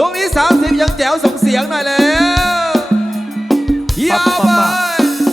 ช่วงนี้ 30 ยังแจ๋วส่งเสียงหน่อยแล้วยาวไป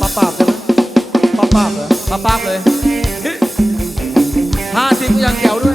ป้าป้าบป้าป้าบเหรอมาปั๊บเลย 50ก็ยังแจ๋วด้วย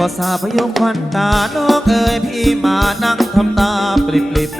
พอสาพยงควันตา น้องเอ๋ยพี่มานั่งทำตาปลิบปลิบ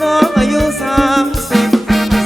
น้องอายุสามสิบ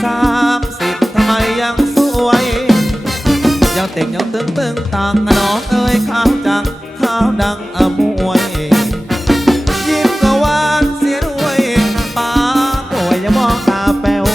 สามสิบทำไมยังสวย ยังเต่งยังตึงตึงต่างน้องเอ๋ยข้าวจังข้าวดังอมวย ยิ้มก็หวานเสียด้วยปากป่วยอย่ามองตาแป๋ว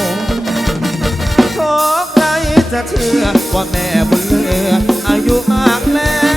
ขอใครจะเชื่อว่าแม่บุญเลืออายุมากแล้ว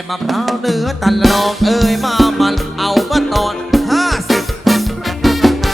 ม่มะพร้าวเนื้อตันลองเอ้ยมามันเอามาตอนห้าสิบ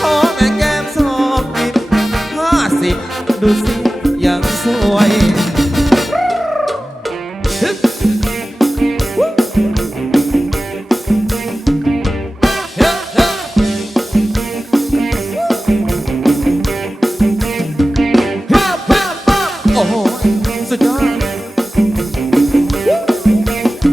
ขอแม่แก้มสองนิดห้าสิบดูสิ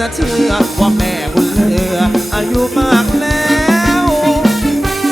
จะเชื่อว่าแม่บุญเลือ อายุมากแล้ว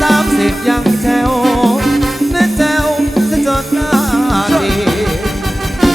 สามสิบยังแจวแน่แจวจะจนหน้าดี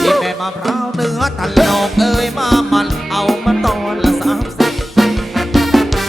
อีแม่มะพร้าวเนื้อตันนอกเอ้ยมามันเอามาตอนละสามสิบ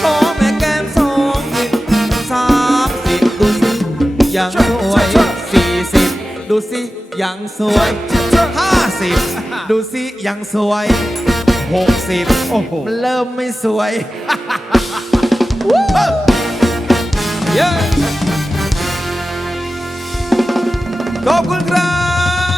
ขอแม่แก้มสองสิบสามสิบดูสิยังสวยสี่สิบดูสิยังสวยห้าสิบดูสิยังสวย หกสิบโอ้โห มันเริ่มไม่สวย เย้ขอบคุณครั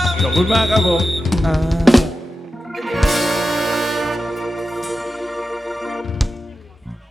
บ ขอบคุณมากครับผม อ่า